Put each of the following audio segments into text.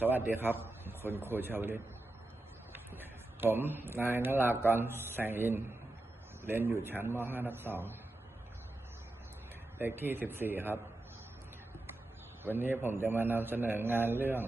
สวัสดีครับคุณคชาวลิตผมนายนรากรแสงอิน เรียนอยู่ชั้นม .5 ทับ2เลขที่ 14 ครับ วันนี้ผมจะมานำเสนองานเรื่อง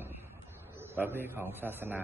ประเภทของศาสนา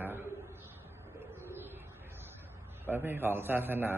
ประเภทของศาสนา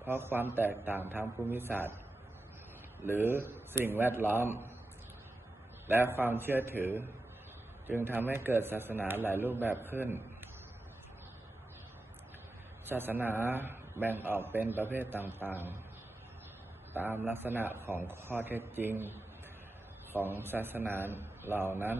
เพราะความแตกต่างทางภูมิศาสตร์ หรือสิ่งแวดล้อม และความเชื่อถือ จึงทำให้เกิดศาสนาหลายรูปแบบขึ้น ศาสนาแบ่งออกเป็นประเภทต่างๆ ตามลักษณะของข้อเท็จจริงของศาสนาเหล่านั้น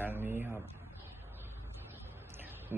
ดังนี้ครับ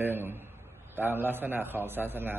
1. ตามลักษณะของศาสนา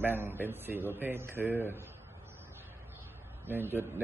แบ่งเป็นสี่ประเภทคือ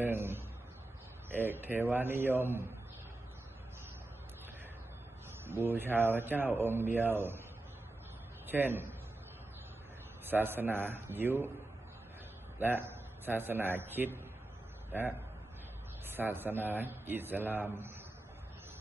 1.1 เอกเทวานิยม บูชาพระเจ้าองค์เดียว เช่น ศาสนายิวและศาสนาคริดและศาสนาอิสลาม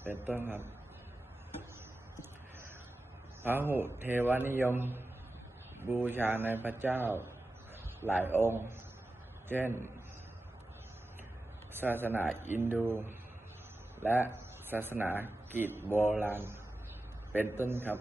เป็นต้นครับพระหุเทวานิยม บูชาในพระเจ้าหลายองค์ เช่น ศาสนาอินดู และศาสนากรีกโบราณ เป็นต้นครับ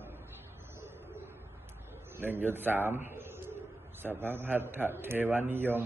1.3สัพพพัทธเทวนิยม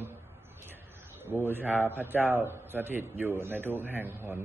บูชาพระเจ้าสถิตอยู่ในทุกแห่งหน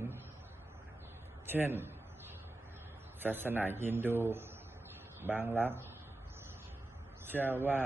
เช่น ศาสนาฮินดู บางรัก เชื่อว่า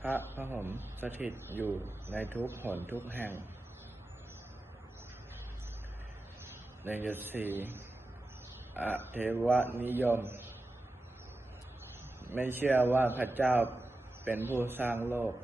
พระพระหมสถิตอยู่ในทุกหนทุกแห่งหนึ่งจุดสี่ อเทวนิยม ไม่เชื่อว่าพระเจ้าเป็นผู้สร้างโลก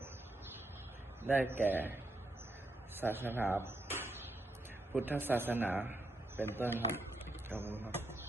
ได้แก่ศาสนา พุทธศาสนาเป็นต้นครับขอบคุณครับ